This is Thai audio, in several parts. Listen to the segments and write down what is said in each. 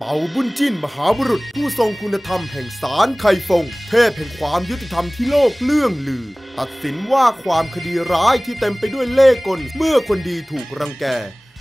เป่าบุญจิ้นมหาบุรุษ ผู้ทรงคุณธรรมแห่งสารไข่ฟง เทพแห่งความยุติธรรมที่โลกเลื่องลือ ตัดสินว่าความคดีร้ายที่เต็มไปด้วยเล่ห์กล เมื่อคนดีถูกรังแก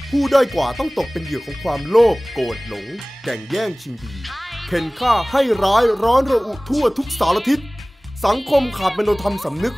ผู้ด้อยกว่าต้องตกเป็นเหยื่อของความโลภโกรธหลง แก่งแย่งชิงดีเข็นฆ่าให้ร้ายร้อนระอุทั่วทุกสารทิศ สังคมขาดมโนธรรมสำนึก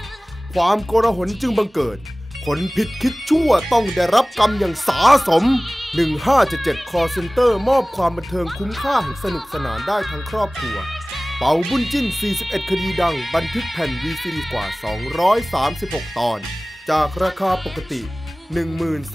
ความโกลาหลจึงบังเกิดคนผิดคิดชั่วต้องได้รับกรรมอย่างสาสม 1577 call center มอบความบันเทิงคุ้มค่าแห่งสนุกสนานได้ทั้งครอบครัว เป่าบุญจิ้น 41 คดีดัง บันทึกแผ่น VCD กว่า 236 ตอน จากราคาปกติ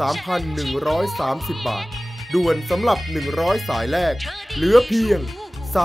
13,130 บาท ด่วนสำหรับ 100 สายแรก เหลือเพียง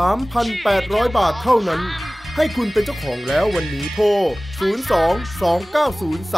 3,800 บาทเท่านั้น ให้คุณเป็นเจ้าของแล้ววันนี้โทร 02 290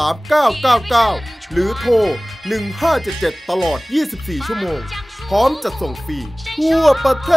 3999 หรือโทร 1577 ตลอด 24 ชั่วโมง พร้อมจัดส่งฟรีทั่วประเท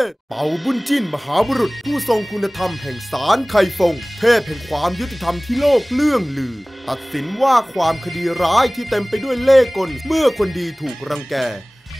ศ เป่าบุญจิ้นมหาบุรุษผู้ทรงคุณธรรมแห่งสารไข่ฟง เทพแห่งความยุติธรรมที่โลกเลื่องลือ ตัดสินว่าความคดีร้ายที่เต็มไปด้วยเล่ห์กล เมื่อคนดีถูกรังแก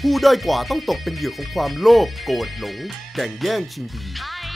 ผู้ด้อยกว่าต้องตกเป็นเหยื่อของความโลภโกรธหลงแก่งแย่งชิงดี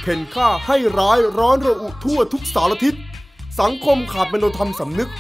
เข็นฆ่าให้ร้ายร้อนระอุทั่วทุกสารทิศสังคมขาดมโนธรรมสำนึก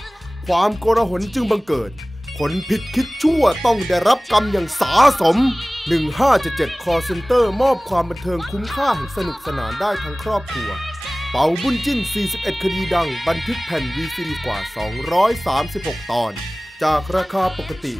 ความโกลาหลจึงบังเกิด คนผิดคิดชั่วต้องได้รับกรรมอย่างสาสม 1577 call center มอบความบันเทิงคุ้มค่าแห่งสนุกสนานได้ทั้งครอบครัว เป่าบุญจิ้น 41 คดีดัง บันทึกแผ่น VCD กว่า 236 ตอน จากราคาปกติ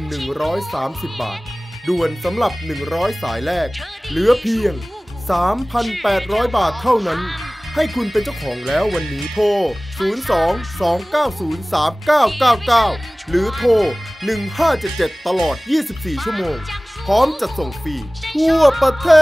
13,130 บาท ด่วนสำหรับ 100 สายแรก เหลือเพียง 3,800 บาทเท่านั้น ให้คุณเป็นเจ้าของแล้ววันนี้โทร 02 290 3999 หรือโทร 1577 ตลอด 24 ชั่วโมง พร้อมจัดส่งฟรีทั่วประเทศ